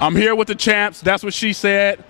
I'm here with the champs. That's what she said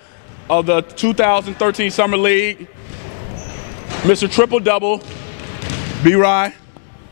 of the 2013 Summer League. Mr. Triple Double, B. Rye.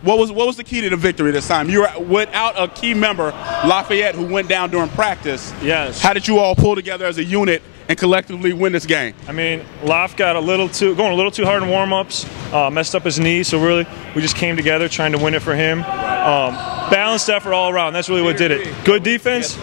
What was what was the key to the victory this time? You were without a key member, Lafayette, who went down during practice. Yes. How did you all pull together as a unit and collectively win this game? I mean, Laf got a little too going a little too hard in warm-ups, uh, messed up his knee. So really, we just came together trying to win it for him. Um, balanced effort all around. That's really what did it. Good defense.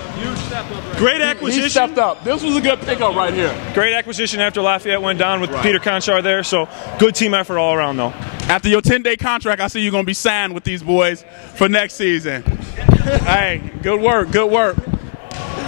Great acquisition. He acquisition. stepped up. This was a good pickup right here. Great acquisition after Lafayette went down with Peter Conchar there. So good team effort all around, though. After your 10-day contract, I see you're going to be signed with these boys for next season. hey, good work, good work.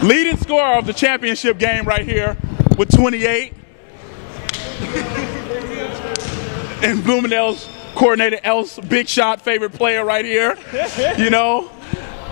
Leading scorer of the championship game right here with 28. and Bloomingdale's coordinator, else big shot favorite player right here. You know,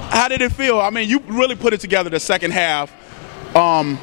how did it feel? I mean, you really put it together the second half. Um,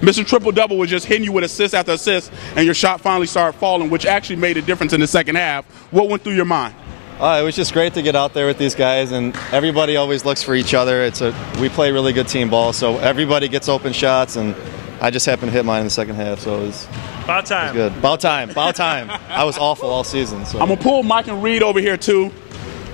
Mr. Triple Double was just hitting you with assist after assist, and your shot finally started falling, which actually made a difference in the second half. What went through your mind? Uh, it was just great to get out there with these guys, and everybody always looks for each other. It's a we play really good team ball, so everybody gets open shots, and I just happened to hit mine in the second half, so it was, About time. good. About time, about time. I was awful all season. So I'm gonna pull Mike and Reed over here too,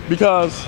because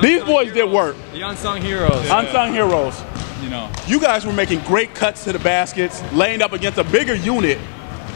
these boys did work. The unsung heroes. Unsung heroes. You know. You guys were making great cuts to the baskets, laying up against a bigger unit,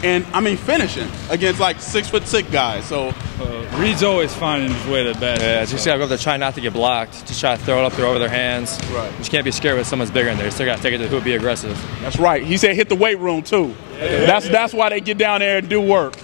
and I mean finishing against like six foot six guys. So Uh, Reed's always finding his way to the basket. Yeah, just gotta go up there, try not to get blocked. Just try to throw it up there over their hands. Right. You just can't be scared when someone's bigger in there. You still gotta take it to the hoop, be aggressive. that's right. He said hit the weight room too. Yeah. That's that's why they get down there and do work.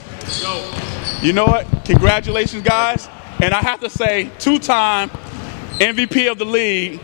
You know what? Congratulations, guys. And I have to say, two-time MVP of the league,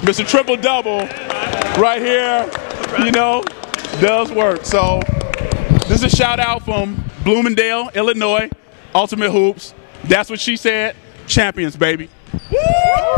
Mr. Triple Double, right here. You know, does work. So this is a shout out from Bloomingdale, Illinois, Ultimate Hoops. That's what she said. Champions, baby. Woo!